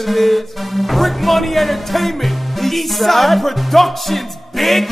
it is. Brick Money Entertainment, Eastside Productions, bitch.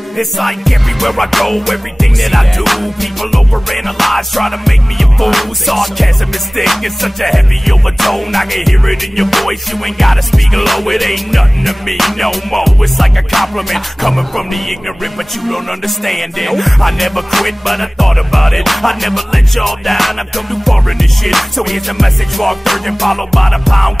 It's like everywhere I go, everything that I do, people overanalyze, try to make me a fool. Sarcasm is thick, it's such a heavy overtone. I can hear it in your voice, you ain't gotta speak low, it ain't nothing to me no more. It's like a compliment coming from the ignorant, but you don't understand it. I never quit, but I thought about it. I never let y'all down, I've come too far in this shit. So here's a message, Mark Third, followed by the pound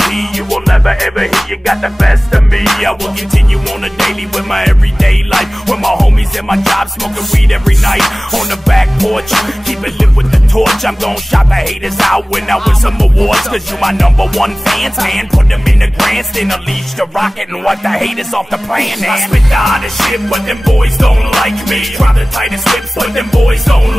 key. You will never ever hear you got the best of me. I will continue on a daily with my everyday life. With my homies and my job, smoking weed every night. On the back porch, keep it lit with the torch. I'm gon' shot the haters out when I win some awards. Cause you my number one fans, man. Put them in the grants, then unleash the rocket and wipe the haters off the plan. I spit the hottest shit, but them boys don't like me. Try the tightest whips, but them boys don't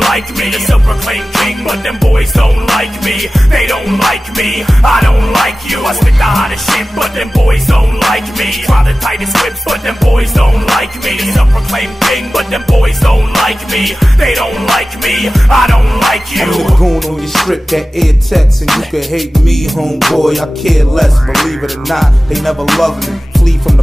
like me. The self-proclaimed king, but them boys don't like me. They don't like me, I don't like you. I spit the hottest shit, but them boys don't like me. Try the tightest whips, but them boys don't like me. Self-proclaimed king, but them boys don't like me. They don't like me, I don't like you. I'm the goon on your strip, that air text, and you can hate me, homeboy. I care less, believe it or not. They never loved me. Flee from the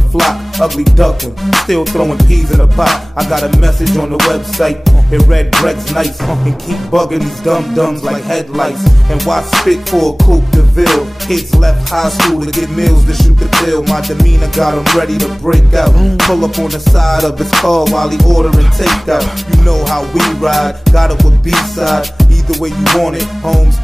flock, ugly duckling, still throwing peas in the pot. I got a message on the website. It read Brett's nice and keep bugging these dum dums like headlights. And why spit for a coupe de ville? Kids left high school to get meals to shoot the bill. My demeanor got ready to break out. Pull up on the side of his car while he ordering takeout. You know how we ride, got it with B-Cide. Either way you want it, Holmes,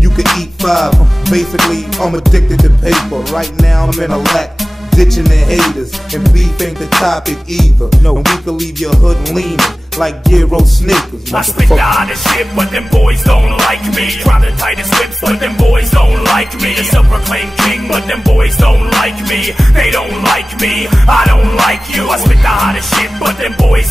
you can eat five. Basically, I'm addicted to paper. Right now I'm in a lack ditching the haters, and beef ain't the topic either. No, and we can leave your hood leaning like Giro Snickers. I spit the hottest shit, but them boys don't like me. Try the tightest whips, but them boys don't like me. The self-proclaimed king, but them boys don't like me. They don't like me, I don't like you. I spit the hottest shit, but them boys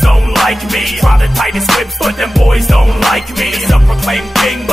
don't like me. Try the tightest whips, but them boys don't like me. The self-proclaimed king,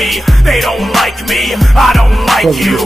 me. They don't like me, I don't like you.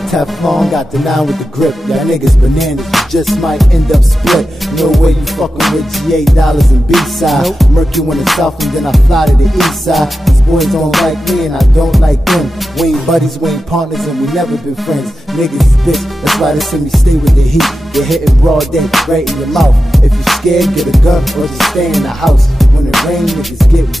Teflon got the nine with the grip. Y'all niggas bananas, you just might end up split. No way you fucking with G8 Dollaz and B-Cide. Nope. Murk you in the south and then I fly to the east side. These boys don't like me and I don't like them. We ain't buddies, we ain't partners and we never been friends. Niggas is bitch, that's why they send me stay with the heat. Get hit in broad day, right in your mouth. If you scared, get a gun or just stay in the house. When it rain, niggas get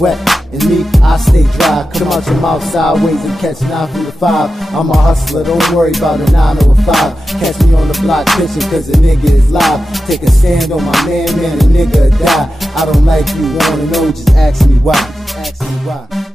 wet. And me, I stay dry. Come out your mouth sideways and catch nine from the five. I'm a hustler, don't worry about a nine or a five. Catch me on the block pitching cause a nigga is live. Take a stand on my man, man, a nigga die. I don't like you, wanna know, just ask me why. Ask me why.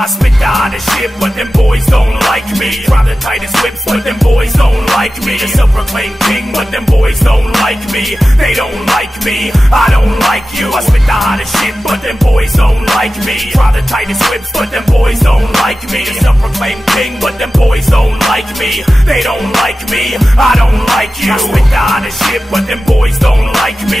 I spit the hottest shit, but them boys don't like me. Try the tightest whips, but them boys don't like me. The self-proclaimed king, but them boys don't like me. They don't like me, I don't like you. I spit the hottest shit, but them boys don't like me. Try the tightest whips, but them boys don't like me. The self-proclaimed king, but them boys don't like me. They don't like me, I don't like you. I spit the hottest shit, but them boys don't like me.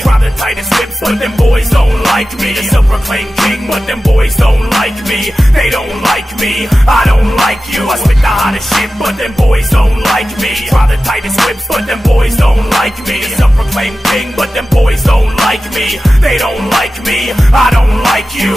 Try the tightest whips, but them boys don't like me. The self-proclaimed king, but them boys don't like me. They don't like me, I don't like you. I spit the hottest shit, but them boys don't like me. Try the tightest whips, but them boys don't like me. The self-proclaimed king, but them boys don't like me. They don't like me, I don't like you.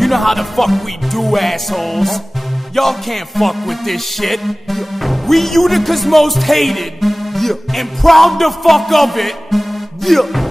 You know how the fuck we do, assholes. Y'all can't fuck with this shit. We Utica's most hated. And proud to fuck of it.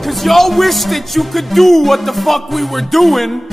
Cause y'all wish that you could do what the fuck we were doing.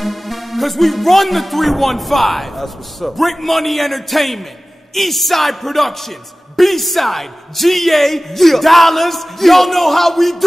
Cause we run the 315. That's what's up. Brick Money Entertainment. East Side Productions. B-Cide, GA, Yeah. Dollaz, Yeah. y'all know how we do.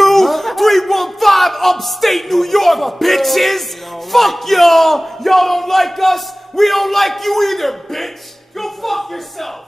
315 upstate New York, bitches. Fuck y'all. Y'all don't like us. We don't like you either, bitch. Go fuck yourself.